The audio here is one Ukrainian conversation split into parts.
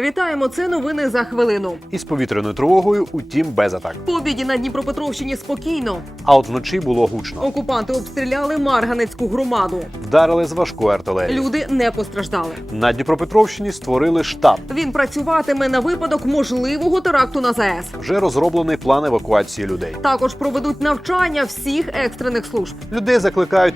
Вітаємо! Це новини за хвилину. Із повітряною тривогою, утім без атак. По обіді на Дніпропетровщині спокійно. А от вночі було гучно. Окупанти обстріляли Марганецьку громаду. Вдарили з важкої артилерії. Люди не постраждали. На Дніпропетровщині створили штаб. Він працюватиме на випадок можливого теракту на ЗАЕС. Вже розроблений план евакуації людей. Також проведуть навчання всіх екстрених служб. Людей закликають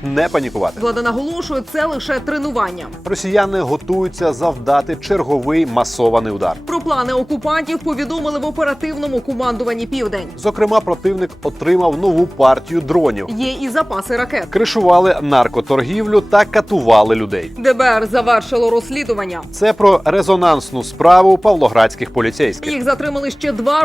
не панікувати. Влада наголошує, це лише тренування. Росіяни готуються завдати черговий масований удар. Про плани окупантів повідомили в оперативному командуванні Південь. Зокрема, противник отримав нову партію дронів. Є і запаси ракет. Кришували наркоторгівлю та катували людей. ДБР завершило розслідування. Це про резонансну справу павлоградських поліцейських. Їх затримали ще два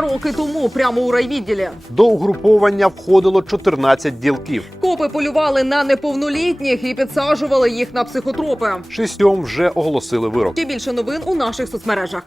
роки тому, прямо у райвідділі. До угруповання входило 14 ділків. Копи полювали на неповнолітніх і підсаджували їх на психотропи. Шістьом вже оголосили вирок. Ще більше новин у наших соцмережах.